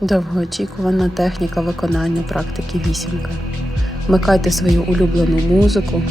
Довгоочікувана техніка виконання практики вісімка. Вмикайте свою улюблену музику,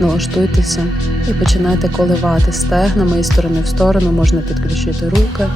налаштуйтеся і починайте коливати стегнами із сторони в сторону, можна підключити руки.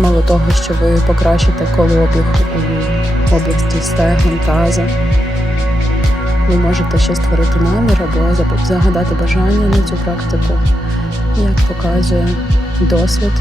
Мало того, що ви покращите колообіг у області стегон, таза. Ви можете ще створити намір або загадати бажання на цю практику. Як показує досвід,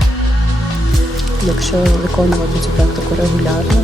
якщо виконувати цю практику регулярно,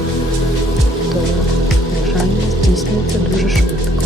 то бажання здійснюється дуже швидко.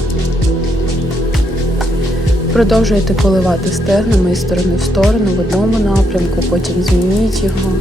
Продовжуйте коливати стегнами із сторони в сторону в одному напрямку, потім змініть його.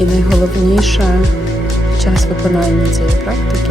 І найголовніше час виконання цієї практики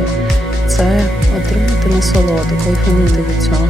це отримати насолоду, кайфанути від цього.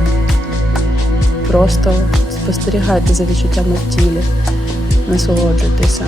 Просто спостерігайте за відчуттями в тілі, насолоджуйтеся.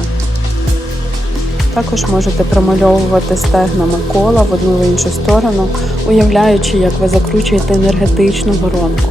Також можете промальовувати стегнами кола в одну в іншу сторону, уявляючи, як ви закручуєте енергетичну воронку.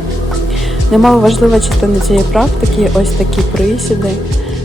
Немало важлива частина цієї практики ось такі присіди,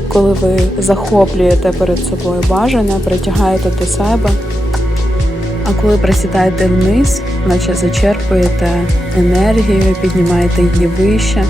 коли ви захоплюєте перед собою бажання, притягаєте до себе. А коли присідаєте вниз, наче зачерпуєте енергію, піднімаєте її вище,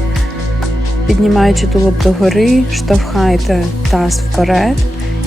піднімаючи тулуб догори, штовхайте таз вперед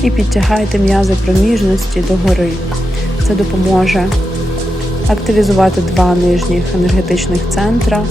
і підтягайте м'язи проміжності догори. Це допоможе активізувати два нижніх енергетичних центра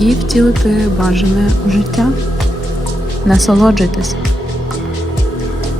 і втілити бажане у життя. Насолоджуйтесь!